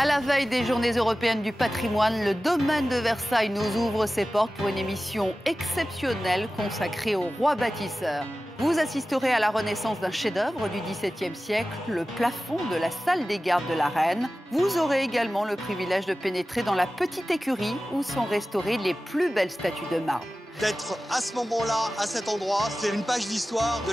À la veille des Journées européennes du patrimoine, le domaine de Versailles nous ouvre ses portes pour une émission exceptionnelle consacrée au roi bâtisseur. Vous assisterez à la renaissance d'un chef-d'œuvre du XVIIe siècle, le plafond de la salle des gardes de la reine. Vous aurez également le privilège de pénétrer dans la petite écurie où sont restaurées les plus belles statues de marbre d'être à ce moment-là, à cet endroit. C'est une page d'histoire de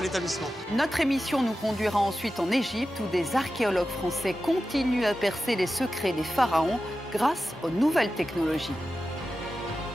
l'établissement. Notre émission nous conduira ensuite en Égypte où des archéologues français continuent à percer les secrets des pharaons grâce aux nouvelles technologies.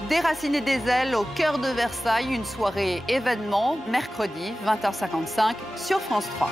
Déraciner des ailes au cœur de Versailles, une soirée événement, mercredi 20h55 sur France 3.